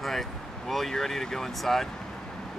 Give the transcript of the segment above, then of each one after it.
Well, you ready to go inside?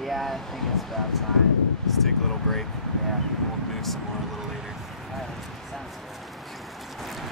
Yeah, I think it's about time. Let's take a little break. Yeah. We'll move some more a little later. Alright, sounds good.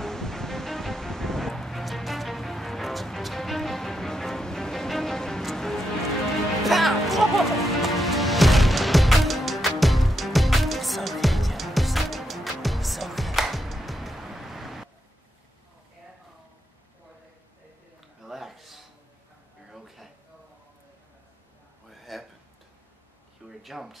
Jumped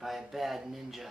by a bad ninja.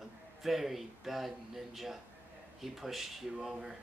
A very bad ninja. He pushed you over.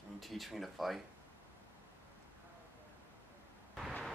Can you teach me to fight?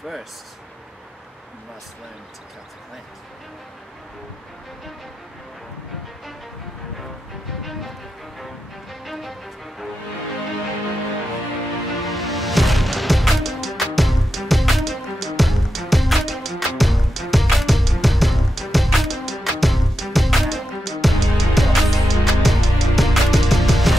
First, you must learn to cut the plant.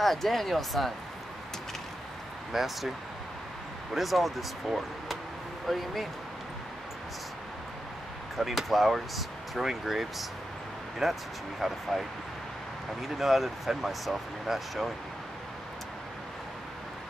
Ah, Daniel-san. Master, what is all this for? What do you mean? Cutting flowers, throwing grapes. You're not teaching me how to fight. I need to know how to defend myself and you're not showing me.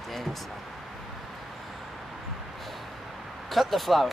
Daniel-san. Cut the flower.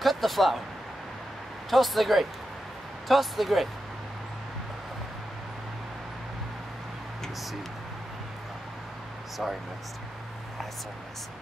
Cut the flower. Toss the grape. Toss the grape. You see. Sorry, Master. I saw myself.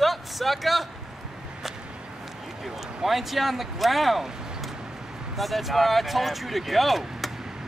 What's up, sucker? Why ain't you on the ground? Thought that's where I told you to again. go.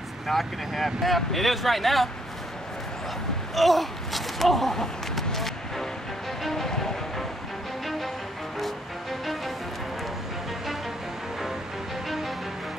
It's not gonna happen. happen. It is right now. Oh. Oh.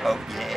oh yeah.